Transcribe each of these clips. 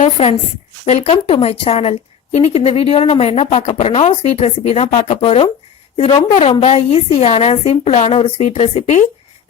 Hello friends welcome to my channel இன்னைக்கு இந்த வீடியோவில் நம்ம என்ன பார்க்க போறோம்னா ஸ்வீட் ரெசிபி தான் பார்க்க போறோம். இது ரொம்ப ரொம்ப ஈஸியான சிம்பிளான ஒரு ஸ்வீட் ரெசிபி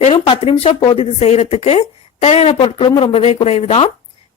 வெறும் பத்து நிமிஷம் போது இது செய்யறதுக்கு. தேவையான பொருட்களும் ரொம்பவே குறைவு தான்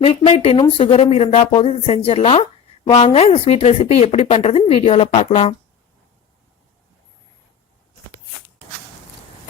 மில்க் மைட் சுகரும் இருந்தா போது இது செஞ்சிடலாம். வாங்க இந்த ஸ்வீட் ரெசிபி எப்படி பண்றதுன்னு வீடியோவில் பார்க்கலாம்.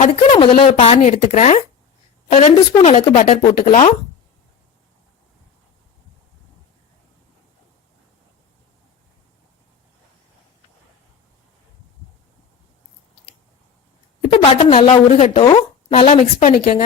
அதுக்கு நான் முதல்ல ஒரு பேன் எடுத்துக்கிறேன். ரெண்டு ஸ்பூன் அளவுக்கு பட்டர் போட்டுக்கலாம். பட்டர் நல்லா உருகட்டும். நல்லா மிக்ஸ் பண்ணிக்கோங்க.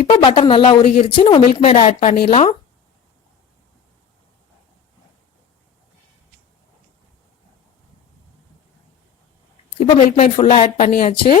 இப்போ பட்டர் நல்லா உருகிருச்சு. நம்ம மில்க் மேட் ஆட் பண்ணிடலாம். இப்போ மில்க் மைட் ஃபுல்லாக ஆட் பண்ணியாச்சு.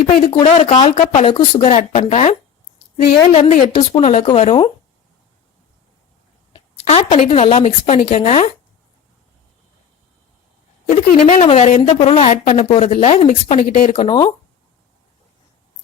இப்போ இது கூட ஒரு கால் கப் அளவுக்கு சுகர் ஆட் பண்ணுறேன் இது ஏழுலேருந்து எட்டு ஸ்பூன் அளவுக்கு வரும்? ஆட் பண்ணிவிட்டு நல்லா மிக்ஸ் பண்ணிக்கோங்க. இதுக்கு இனிமேல் நம்ம வேறு எந்த பொருளும் ஆட் பண்ண போகிறதில்ல இது மிக்ஸ் பண்ணிக்கிட்டே இருக்கணும்.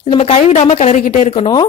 இது நம்ம கைவிடாமல் கிளறிக்கிட்டே இருக்கணும்.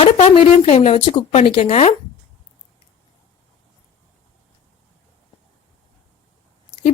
அடுப்பை மீடியம் ஃப்ளேமில் வச்சு குக் பண்ணிக்கோங்க.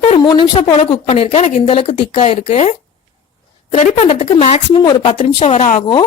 இப்போ ஒரு மூணு நிமிஷம் போல குக் பண்ணிருக்கேன். எனக்கு இந்த அளவுக்கு திக்கா இருக்கு. ரெடி பண்றதுக்கு மேக்ஸிமம் ஒரு பத்து நிமிஷம் வரை ஆகும்.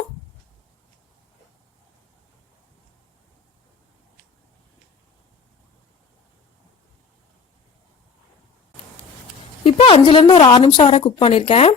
இப்போ அஞ்சுல இருந்து ஒரு ஆறு நிமிஷம் வரை குக் பண்ணிருக்கேன்.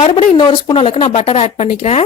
மறுபடியும் இன்னொரு ஸ்பூன் அளவுக்கு நான் பட்டர் ஆட் பண்ணிக்கிறேன்.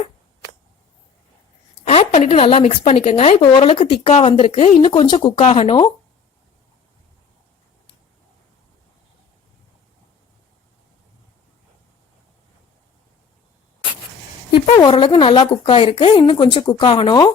ஆட் பண்ணிட்டு நல்லா மிக்ஸ் பண்ணிக்கோங்க. இப்போ ஓரளவுக்கு திக்கா வந்திருக்கு. இன்னும் கொஞ்சம் குக் ஆகணும். இப்போ ஓரளவுக்கு நல்லா குக் ஆயிருக்கு. இன்னும் கொஞ்சம் குக் ஆகணும்.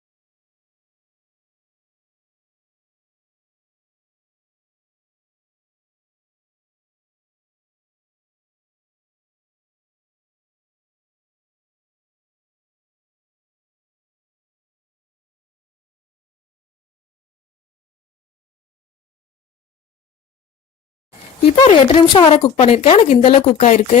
இப்போ ஒரு எட்டு நிமிஷம் வரை குக் பண்ணிருக்கேன். எனக்கு இந்தளவு குக் ஆயிருக்கு.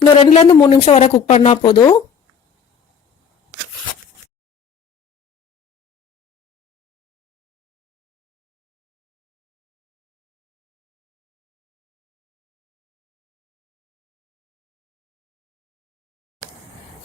இன்னும் ரெண்டுலேருந்து மூணு நிமிஷம் வரை குக் பண்ணால் போதும்.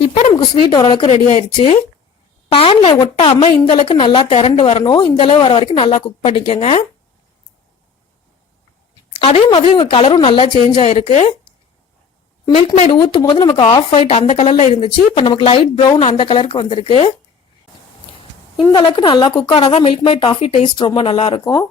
இப்போ நமக்கு ஸ்வீட் ஓரளவுக்கு ரெடி ஆயிருச்சு. பேன்ல ஒட்டாம இந்த அளவுக்கு நல்லா திரண்டு வரணும். இந்த அளவு வர வரைக்கும் நல்லா குக் பண்ணிக்கோங்க. அதே மாதிரி உங்க கலரும் நல்லா சேஞ்ச் ஆயிருக்கு. மில்க் மைட் ஊத்தும் போது நமக்கு ஆஃப் ஒயிட் அந்த கலர்ல இருந்துச்சு. இப்ப நமக்கு லைட் ப்ரௌன் அந்த கலருக்கு வந்திருக்கு. இந்த அளவுக்கு நல்லா குக் ஆனாதான் மில்க் மைட் டாஃபி டேஸ்ட் ரொம்ப நல்லா இருக்கும்.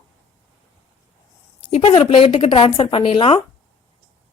இப்போ இதை ஒரு பிளேட்டுக்கு ட்ரான்ஸ்ஃபர் பண்ணிடலாம்.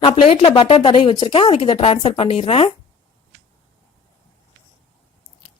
நான் பிளேட்ல பட்டர் தடவி வச்சிருக்கேன். அதுக்கு இதை ட்ரான்ஸ்ஃபர் பண்ணிடுறேன்.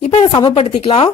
இப்போ இதை சமப்படுத்திக்கலாம்.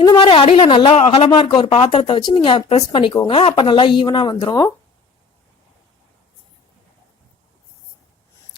இந்த மாதிரி அடியில் நல்லா அகலமாக இருக்க ஒரு பாத்திரத்தை வச்சு நீங்கள் ப்ரெஸ் பண்ணிக்கோங்க. அப்போ நல்லா ஈவனாக வந்துடும்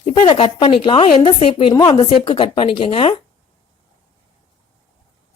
இப்போ இதை கட் பண்ணிக்கலாம். எந்த ஷேப் வேணுமோ அந்த ஷேப்க்கு கட் பண்ணிக்கோங்க.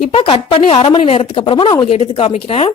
இப்போ கட் பண்ணி அரை மணி நேரத்துக்கு அப்புறமா நான் உங்களுக்கு எடுத்து காமிக்கிறேன்.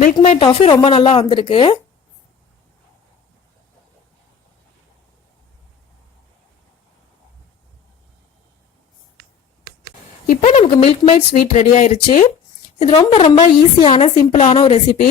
மில்க் மை டாஃபி ரொம்ப நல்லா வந்திருக்கு. இப்போ நமக்கு மில்க் மைட் ஸ்வீட் ரெடி ஆயிருச்சு. இது ரொம்ப ரொம்ப ஈஸியான சிம்பிளான ஒரு ரெசிபி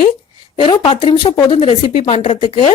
வெறும் பத்து நிமிஷம் போதும் இந்த ரெசிபி பண்றதுக்கு.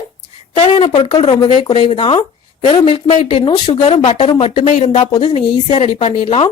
தேவையான பொருட்கள் ரொம்பவே குறைவு தான் வெறும் மில்க் மைட் இன்னும் சுகரும் பட்டரும் மட்டுமே இருந்தா போதும். நீங்க ஈஸியா ரெடி பண்ணிடலாம்.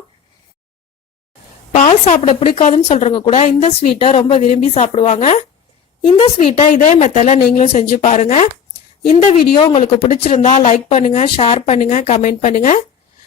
பால் சாப்பிட பிடிக்காதுன்னு சொல்றவங்க கூட இந்த ஸ்வீட்டை ரொம்ப விரும்பி சாப்பிடுவாங்க. இந்த ஸ்வீட்டை இதே மெத்தட்ல நீங்களும் செஞ்சு பாருங்க. இந்த வீடியோ உங்களுக்கு பிடிச்சிருந்தா லைக் பண்ணுங்க ஷேர் பண்ணுங்க கமெண்ட் பண்ணுங்க.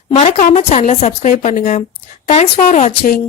மறக்காம சேனலை சப்ஸ்கிரைப் பண்ணுங்க. தேங்க்ஸ் ஃபார் வாட்சிங்